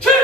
Two.